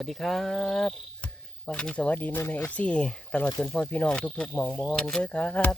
สวัสดีครับวันนี้สวัสดีแม่แม่เอฟซีตลอดจนพ่อพี่น้องทุกๆหมองบอลเด้อครับ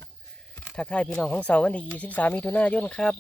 ทักทายพี่น้องของเสาร์วันที่23มิถุนายนครับ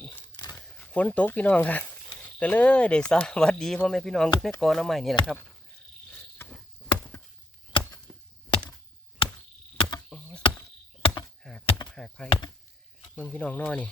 ฝนตกพี่น้องครับ ก็เลยได้สวัสดีพ่อแม่พี่น้องอยู่ในกอน้ำใหม่นี่แหละครับ หากหากไผ่เมืองพี่น้องนอนี่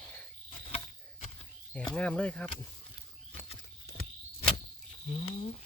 แอบงามเลยครับ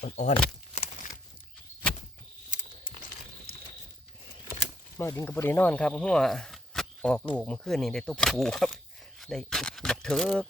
อ่อนๆ มาดินกับบรินอนครับหัวออกลูกมื่อคืนนี่ได้ตัวผูครับ ได้บักเถิก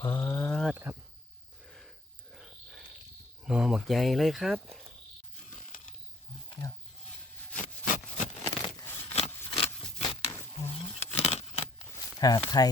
พาดครับนอนหมักใหญ่เลยครับหาไทย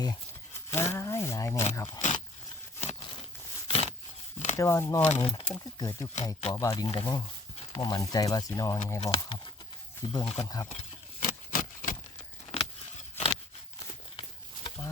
หลายหลายแม่ยครับ แต่ว่านอนนี่มันก็เกิดอยู่ไกลกว่าบาวดินกันยังบ่มั่นใจว่าสินอนยังไงบอกครับสิเบิ่งก่อนครับว้า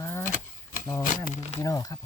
นอนน้ำอยู่พี่น้องครับ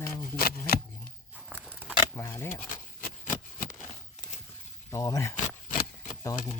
นั่งดินนั่งดินมาแล้วรอมันรอกิน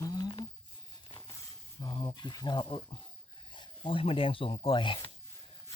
อืมนอนหมกอีกนอเออโอ้ยมาแดง สวมก่อย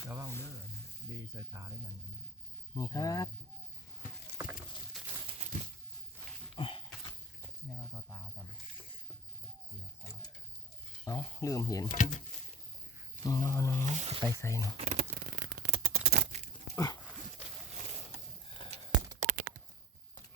ระวังเด้อดีใส่ตาได้นั่นนี่ครับแม่ต่อตาจันเสียตาเอาลืมเห็นนอนนึงไปใส่เนาะ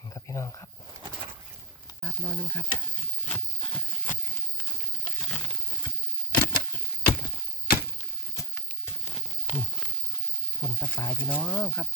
นี่ครับพี่น้องครับ ครับนอนหนึงครับนี่ ฝนตะปายพี่น้องครับ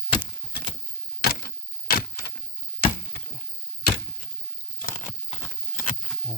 โอ้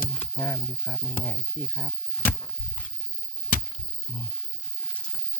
ยงามอยู่ครับนี่แม่อีซี่ครับนี่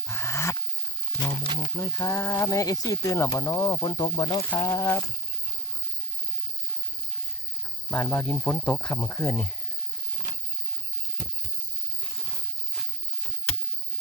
ปาดนอนมุกๆเลยครับแม่เอซี่ตื่นหลับบ่นอฝนตกบ่นอครับบ้านบ่าวดินฝนตกครับเมื่อคืนนี่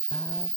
ครับ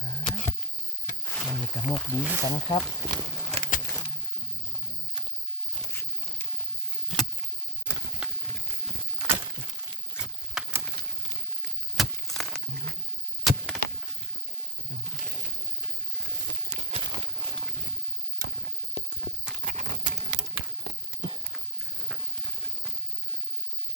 อ่าเรานี่กระมก ดีกันครับ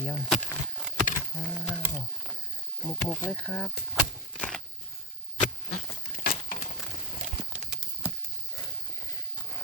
เดียวนะว้าวหมุกมุกๆเลยครับ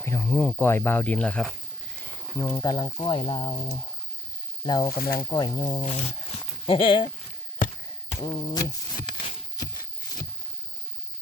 พี่น้องยุ่งก่อยบาวดินเหรอครับยุงกำลังก้อยเรา เรากำลังก้อยยุงอุ้ย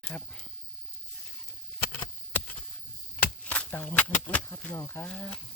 ครับเตาหมึกเลยครับพี่น้องครับ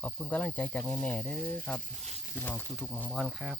ขอบคุณกำลังใจจากแม่ๆเด้อครับ พี่น้องทุกๆมองบอลครับ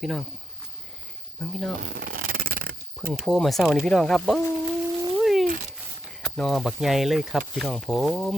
พี่น้องเบิ่งพี่น้องเพิ่งโผล่มาเศร้านี่พี่น้องครับเบ้ยนอบักใหญ่เลยครับ พี่น้องผม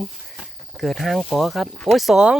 เกิดทางกอครับ โอ้ยสอง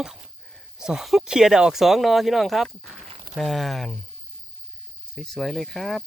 สองเคลียร์ได้ออกสองนอพี่น้องครับนั่นสวยๆเลยครับ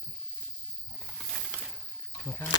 นี่ครับ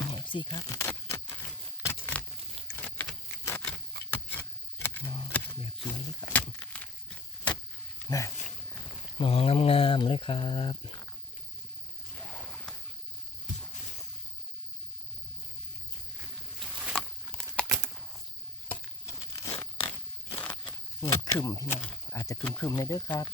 นี่สิครับน้องแบบสวยเลยครับน่ะน้องงามเลยครับเงียขึ้นพี่น้องอาจจะขึ้มๆในอยเด้อครับ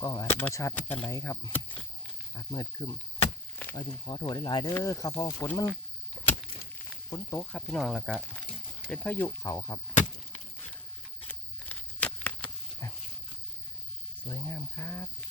กล้องอาจบ่ชัดกันไหนครับ อาจมืดขึ้นเราจึงขอโทษหลายเด้อครับเพราะว่าฝนมันฝนตกครับพี่น้องแล้วก็เป็นพายุเขาครับ สวยงามครับ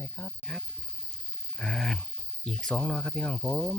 มไปครับครับอ่านอีกสองนอครับพี่น้องผม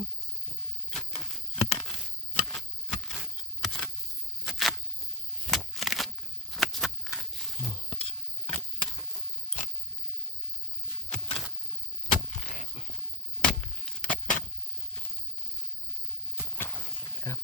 ครับ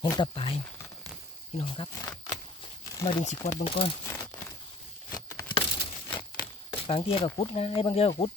เห็นตะปาย พี่น้องครับ มาดึงสิกวดบางก้อนบางเทียก็คุดนะไอ้บางเทียก็คุด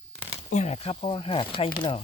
ยาครับเพราะว่าหาไข่พี่น้อง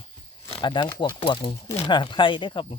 อดังขวกขวกๆนี่คือหาไข่ได้ครับนี่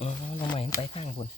อ๋อเราใหม่ไปข้างคุณ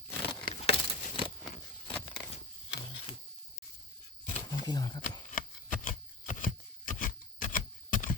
พี่น้องครับ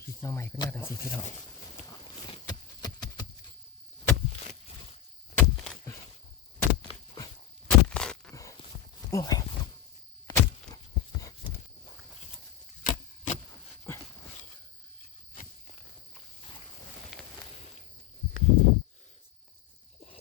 คิดน้องใหม่เป็นหน้าตังสีพี่น้อง โอ้ย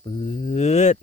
ปืด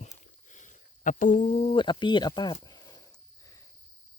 อปูดอปีดอปาด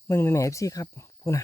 มึงไหนๆสิครับพูดนะ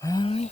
เฮ้ย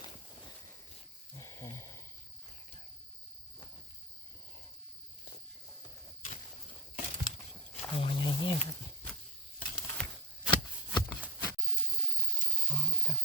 อ๋อยังไงครับอ๋อครับ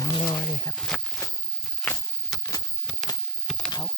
ดึงรอเลยครับ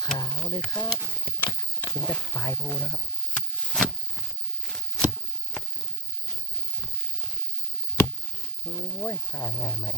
ขาวๆเลยครับเป็นแต่ปลายโพนะครับ โอ้ยหางานใหม่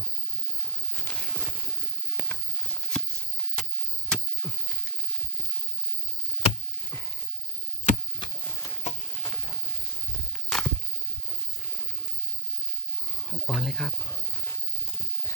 อ่อนเลยครับ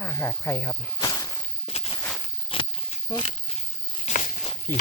ข้าหากใครครับพี่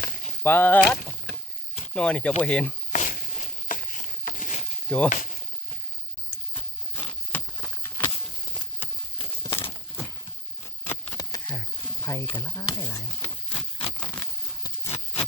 ปัดนอนนี่จะบ่เห็นโจหากไผ่กันหลายหลาย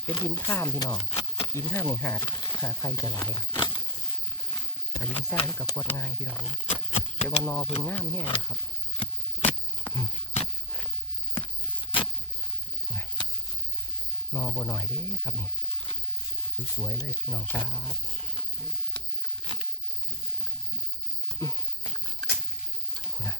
เป็นดินข้ามพี่น้องดินข้ามนี่หากหาไผ่จะหลายครับแต่ดินสร้านี่กับขวดง่ายพี่น้องผมเดี๋ยววันนอพึ่งง่ามแห้นะครับอืม นอบ่หน่อยเด้ครับนี่สวยๆเลยพี่น้องครับคุณนะ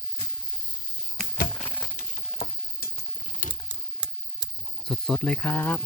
สดๆเลยครับ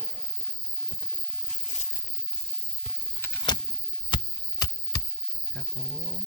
ครับผม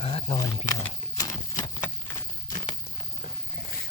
ฮาดนอนนี่พี่น้อง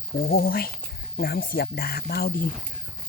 โอ้ ย น้ำเสียบดากบ้าดิน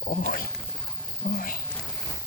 โอ้ย โอ้ย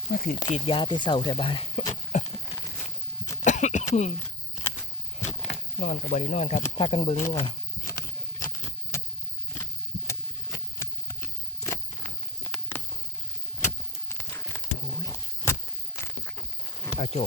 มาถือฉีดยาไปเสาแถวบ้านนอนกับบรินอนครับพากันเบิ้งว่ะโอ้ยอาโจ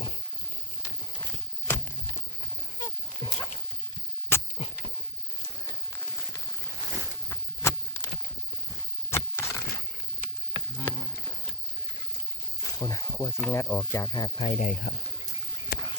คนน่ะก ลัวสิงัดออกจากหากไผ่ใดครับ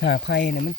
หากไผ่เนี่ยมัน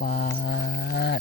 ปาด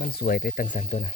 มันสวยไปตั้งสันตัวนะ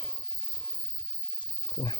คุณน่ะ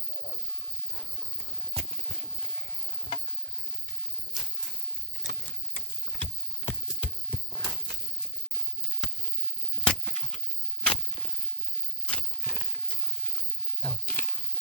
เต้า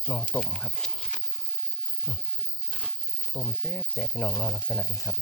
นอต้มครับ ต้มแซ่บแซ่บพี่น้องนอนลักษณะนี้ครับ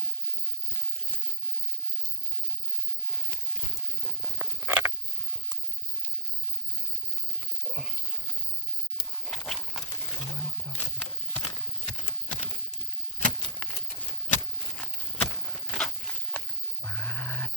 ปาด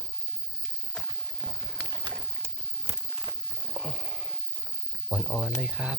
อ่อนๆเลยครับ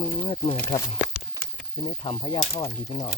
มืดเมือครับวันนี้ทำพยาพรดีไปหน่อย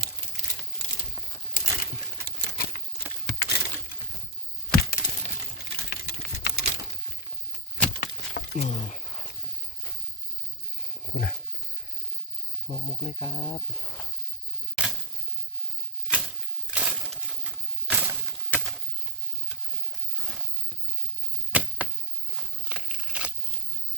นี่พูดนะมกมกเลยครับ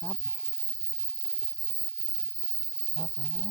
ครับ ครับผม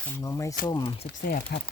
ทำน้องไม้ส้มแซ่บๆครับ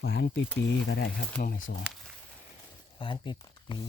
หวานปีๆก็ได้ครับน้องไม้ส้ม หวานปีปี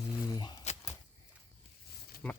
ไม่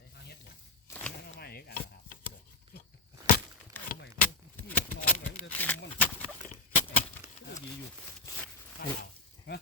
ไม่กันครับไม่นี่น้องเหมือนจะตุ่มมันดีอยู่ฮะ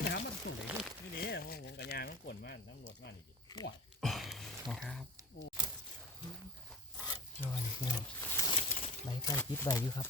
ไปหามันตุ่มไหนนี่นี่ผมกับยางต้องกลนมากตำรวจมากนี่ดิครับนอนนอนใบไผ่คิดใบอยู่ครับ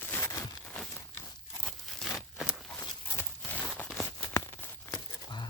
ปา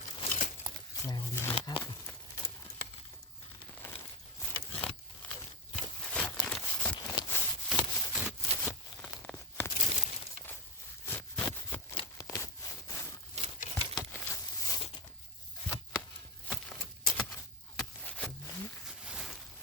ดนางดีครับ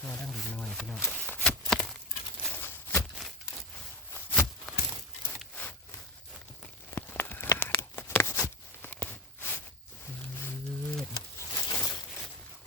นอนตั้งดินหน่อย พี่น้อง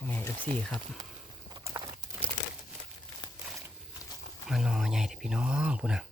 แม่เอฟซีครับ มานอใหญ่เด็พี่น้องพูดนะ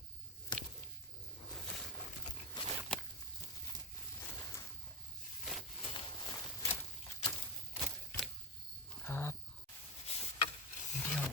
ครับเดี๋ยว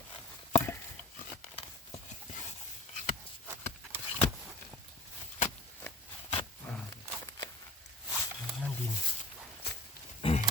นั่งดิน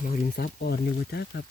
เราดินซับอ่อนอยู่ว่าจ้าครับ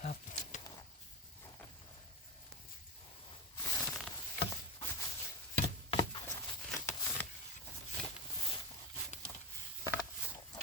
ครับ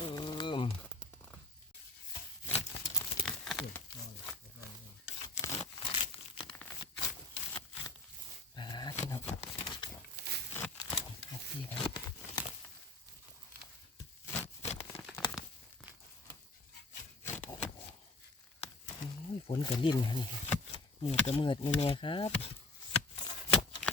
อืม อ่าที่นับนับที่ครับอุ้ยฝ นกับลิ้นนี่มืดกับมืดแน่ครับ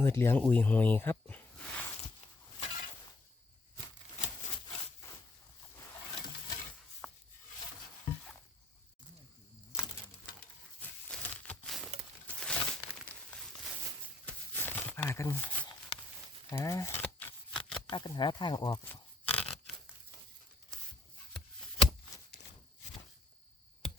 มืดเหลืองอุยหอยครับพากันหา พากันหาทางออก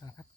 นะครับ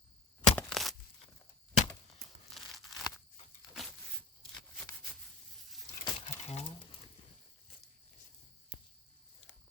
ครับผม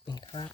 นี่ครับ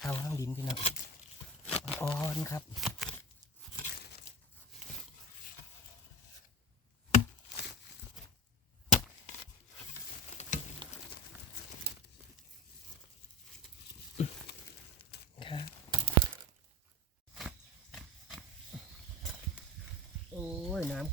เอาข้างดินพี่น้องอ่อนๆครับ ครับโอ้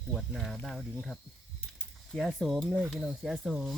ขวดหนาบ้าวดิ้งครับ เสียโสมเลยพี่น้องเสียโสม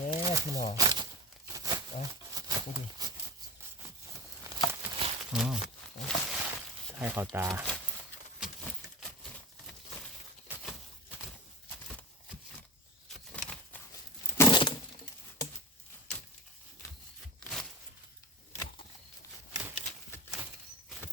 แค่พี่น้องไปนี่ดิอืมให้เขาตา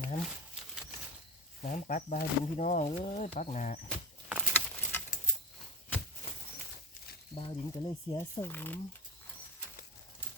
น้ำน้ำปัดใบดินพี่น้องเอ้ยปัดหนา บาวดินก็เลยเสียสม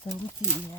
สมเสีย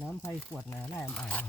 น้ำไฟขวดหนาแหลมอ่าง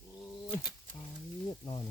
โอ้ยตายเรียบนอน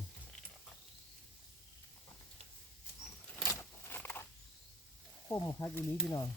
คักอีหลีพี่น้อง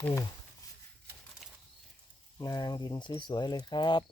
โอ้นางดินสวยๆเลยครับ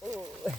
โอ้ย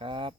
ครับ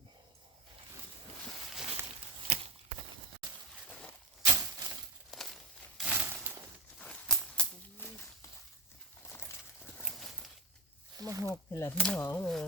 มาหกเป็นแหละพี่น้องเออ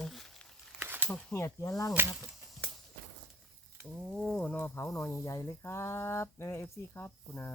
หกเหียดเสียลั่งครับ โอ้หนอเผาหนอใหญ่ๆเลยครับแม่เอฟซีครับคุณอา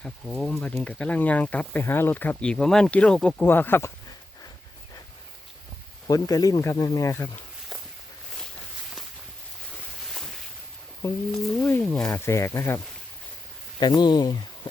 ครับผมบาดินกับกำลังยางกลับไปหารถครับ อีกประมาณกิโลกว่าๆครับฝนกระลิ่นครับแม่ๆครับโอ้ยหญ้าแสกนะครับ แต่นี่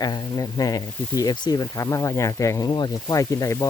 อ่าแม่พีพีเอฟซีมันถามมาว่าอยากแกงให้งัวถึงควายกินได้บ่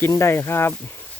กินได้ครับ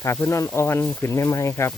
ถ้าเพื่อนนอนอ่อนขึ้นใหม่ๆครับ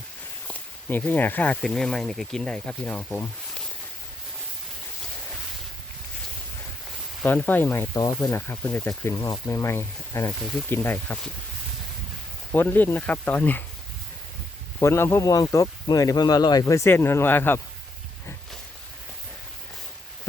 นี่คือหยาค่าขึ้นใหม่ๆนี่ก็กินได้ครับพี่น้องผม ตอนไฟใหม่ต่อเพื่อนนะครับ เพื่อนจะขึ้นงอกใหม่ๆอันนั้นก็คือกินได้ครับฝนลิ้นนะครับ ตอนนี้ฝนอำเภอม่วงตกเมื่อนี่เพิ่นมาลอยเปอร์เซ็นต์มันว่าครับ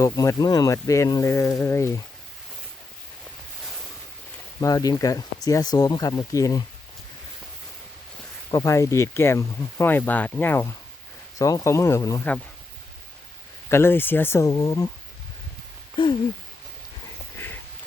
ตกหมดมือหมดเบนเลยมาเอาดินกับเสียโสมครับเมื่อกี้นี่ก็ไฟดีดแก้มห้อยบาดเหง้าสองข้อมือผมครับ ก็เลยเสียโสม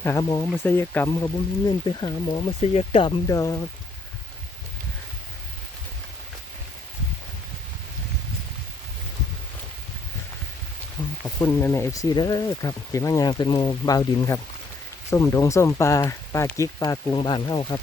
หาหมอมาศัลยกรรมครับผมมีเงินไปหาหมอมาศัลยกรรมดอกขอบ คุณแม่แม่เอฟซีเด้อครับที่มายางเป็นโมบาวดินครับ ส้มดงส้มปลาปลาจิกปลากรุงบานเฮาครับ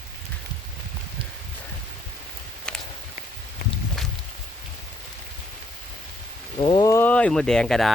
โอ้ยมือแดงกระได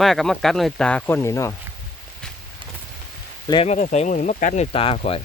มากับมากัดในตาคนนี่เนาะแลนมาแต่ใส่มือนี่มากัดในตาข่อย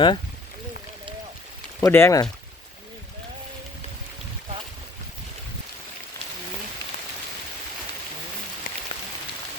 ฮะมือแดงน่ะ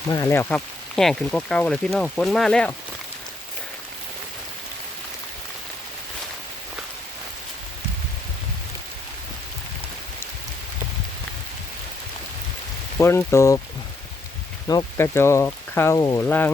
มาแล้วครับ แห้งขึ้นกว่าเก่าเลยพี่น้องฝนมาแล้วฝนตก นกกระจอกเข้าลัง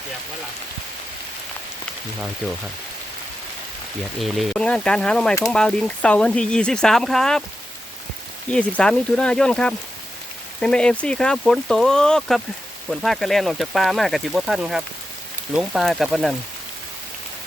เสียบว่าหลับ บาวโจครับเบียดเอเล่ผลงานการหาหน่อใหม่ของบาวดินเสาร์วันที่ 23 ครับ 23มิถุนายนครับในเมเอฟซีครับฝนตกครับฝนภาคกระแลนออกจากป่ามากกับจิบท่านครับหลงปลากับปนัน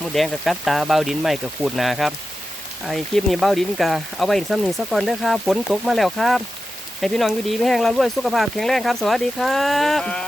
มูแดงกับกัดตาเบาวดินใหม่กับขูดนาครับไอคลิปนี้เบาวดินกะเอาไว้ซ้ำนี้สักก่อนเด้อครับฝนตกมาแล้วครับ ให้พี่น้องอยู่ดีไม่แห้งเราด้วยสุขภาพแข็งแรงครับ สวัสดีครับ